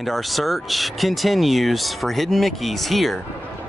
And our search continues for hidden Mickeys here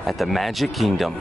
at the Magic Kingdom.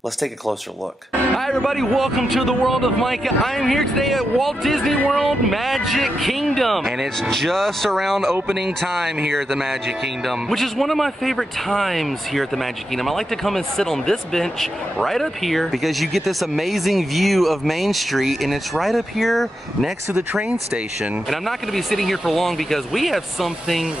Let's take a closer look. Hi everybody, welcome to the world of Micah. I am here today at Walt Disney World Magic Kingdom. And it's just around opening time here at the Magic Kingdom, which is one of my favorite times here at the Magic Kingdom. I like to come and sit on this bench right up here because you get this amazing view of Main Street and it's right up here next to the train station. And I'm not gonna be sitting here for long because we have something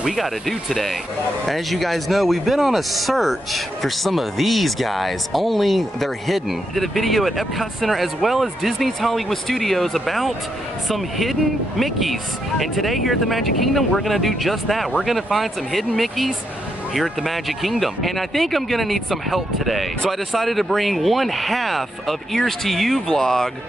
we gotta do today. As you guys know, we've been on a search for some of these guys, only they're hidden. I did a video at Epcot Center as well as Disney's Hollywood Studios about some hidden Mickeys. And today here at the Magic Kingdom, we're gonna do just that. We're gonna find some hidden Mickeys here at the Magic Kingdom. And I think I'm gonna need some help today. So I decided to bring one half of Ears 2 You vlog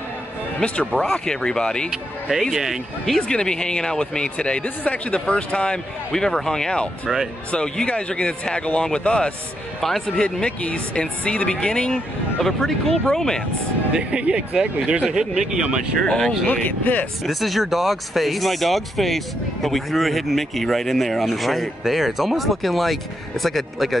Mr. Brock, everybody. Hey, he's, gang. He's gonna be hanging out with me today. This is actually the first time we've ever hung out. Right. So you guys are gonna tag along with us, find some hidden Mickeys, and see the beginning of a pretty cool bromance. yeah, exactly. There's a hidden Mickey on my shirt, oh, actually. look at this. This is your dog's face. This is my dog's face, but we right threw there. a hidden Mickey right in there on the shirt. There. It's almost looking like it's like a like a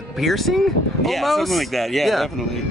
piercing. Yeah, something like that. Yeah, definitely.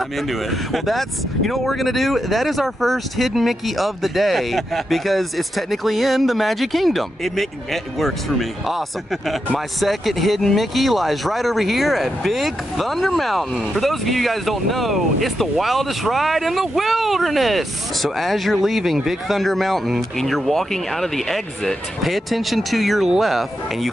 I'm into it. well, that's, you know what we're gonna do? That is our first hidden Mickey of the day because it's technically in the Magic Kingdom. It, it works for me. Awesome. My second hidden Mickey lies right over here at Big Thunder Mountain. For those of you guys don't know, it's the wildest ride in the wilderness. So as you're leaving Big Thunder Mountain and you're walking out of the exit, pay attention to your left and you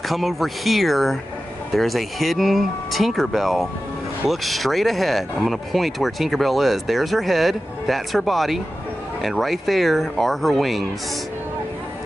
come over here, there's a hidden Tinkerbell. Look straight ahead. I'm gonna point to where Tinkerbell is. There's her head, that's her body, and right there are her wings.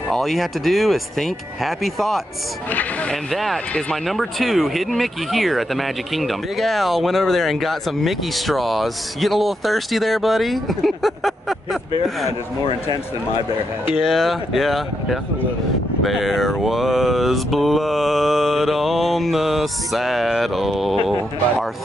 All you have to do is think happy thoughts. And that is my number two hidden Mickey here at the Magic Kingdom. Big Al went over there and got some Mickey straws. You getting a little thirsty there, buddy? His bear hat is more intense than my bear hat. yeah, yeah, yeah. There was blood on the saddle. Our third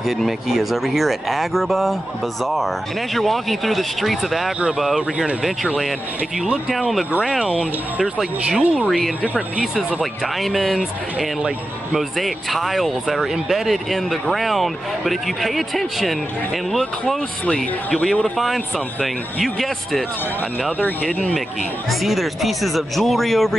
hidden Mickey is over here at Agrabah Bazaar. And as you're walking through the streets of Agrabah over here in Adventureland, if you look down on the ground, there's like jewelry and different pieces of like diamonds and like mosaic tiles that are embedded in the ground. But if you pay attention and look closely, you'll be able to find something. You guessed it, another hidden Mickey. See, there's pieces of jewelry over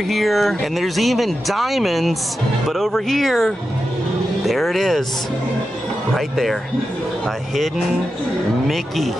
here, and there's even diamonds. But over here, there it is, right there, a hidden Mickey.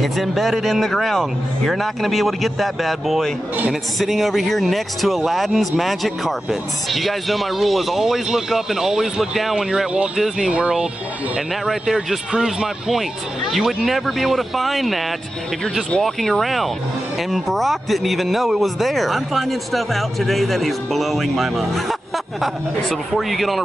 It's embedded in the ground. You're not gonna be able to get that bad boy. And it's sitting over here next to Aladdin's magic carpets. You guys know my rule is always look up and always look down when you're at Walt Disney World. And that right there just proves my point. You would never be able to find that if you're just walking around. And Brock didn't even know it was there. I'm finding stuff out today that is blowing my mind. So before you get on a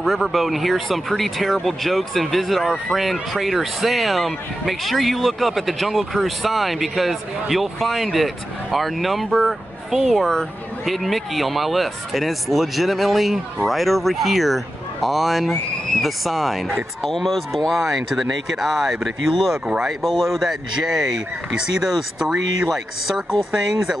riverboat and hear some pretty terrible jokes and visit our friend Trader Sam, make sure you look up at the Jungle Cruise sign because you'll find it. Our number four hidden Mickey on my list. And it's legitimately right over here on the sign. It's almost blind to the naked eye, but if you look right below that J, you see those three like circle things that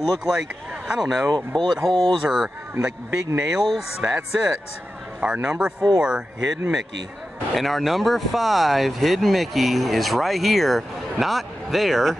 look like, I don't know, bullet holes or like big nails? That's it. Our number four, Hidden Mickey. And our number five, Hidden Mickey, is right here, not there.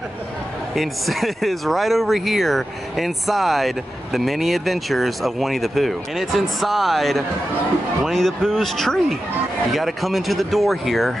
Is right over here inside the many adventures of Winnie the Pooh. And it's inside Winnie the Pooh's tree. You gotta come into the door here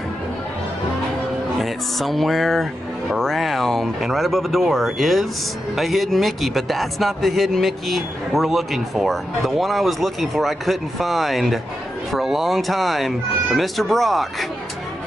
and it's somewhere around and right above the door is a hidden Mickey, but that's not the hidden Mickey we're looking for. The one I was looking for I couldn't find for a long time, but Mr. Brock,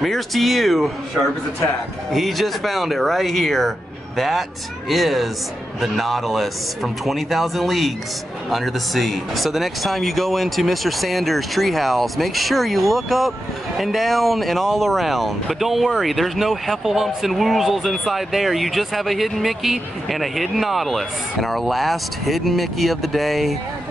here's to you. Sharp as a tack. He just found it right here. That is the Nautilus from 20,000 Leagues Under the Sea. So the next time you go into Mr. Sanders' treehouse, make sure you look up and down and all around. But don't worry, there's no heffalumps and woozles inside there. You just have a hidden Mickey and a hidden Nautilus. And our last hidden Mickey of the day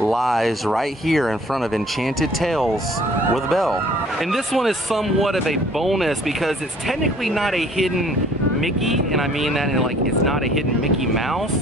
lies right here in front of Enchanted Tales with Belle. And this one is somewhat of a bonus because it's technically not a hidden Mickey, and I mean that in like it's not a hidden Mickey Mouse.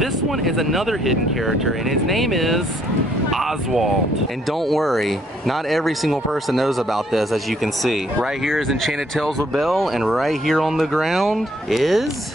This one is another hidden character, and his name is Oswald. And don't worry, not every single person knows about this, as you can see. Right here is Enchanted Tales with Belle, and right here on the ground is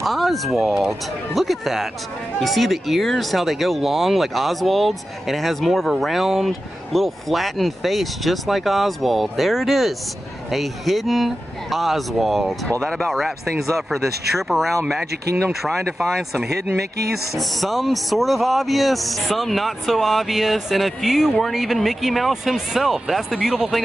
Oswald. Look at that. You see the ears, how they go long like Oswald's, and it has more of a round, little flattened face just like Oswald. There it is, a hidden Oswald. Well, that about wraps things up for this trip around Magic Kingdom trying to find some hidden Mickeys. Some sort of obvious, some not so obvious, and a few weren't even Mickey Mouse himself. That's the beautiful thing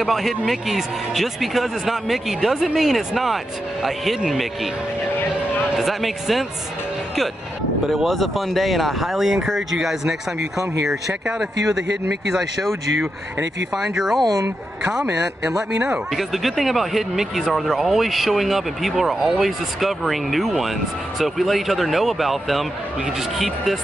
about hidden Mickeys. Just because it's not Mickey doesn't mean it's not a hidden Mickey. Does that make sense? Good. But it was a fun day and I highly encourage you guys next time you come here, check out a few of the hidden Mickeys I showed you. And if you find your own, comment and let me know. Because the good thing about hidden Mickeys are they're always showing up and people are always discovering new ones. So if we let each other know about them, we can just keep this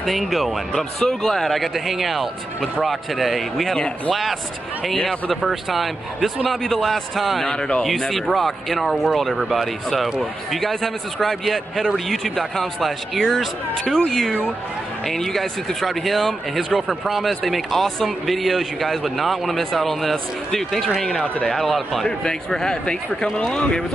thing going. But I'm so glad I got to hang out with Brock today. We had Yes. a blast hanging Yes. out for the first time. This will not be the last time Not at all, you see. Brock in our world, everybody. so course. if you guys haven't subscribed yet, head over to youtube.com slash ears to you. And you guys can subscribe to him and his girlfriend Promise. They make awesome videos. You guys would not want to miss out on this. Dude, thanks for hanging out today. I had a lot of fun. Dude, thanks for ha- thanks for coming along. It was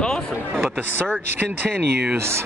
awesome. But the search continues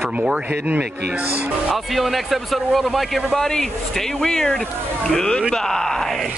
for more hidden Mickeys. I'll see you on the next episode of World of Micah, everybody. Stay weird. Goodbye.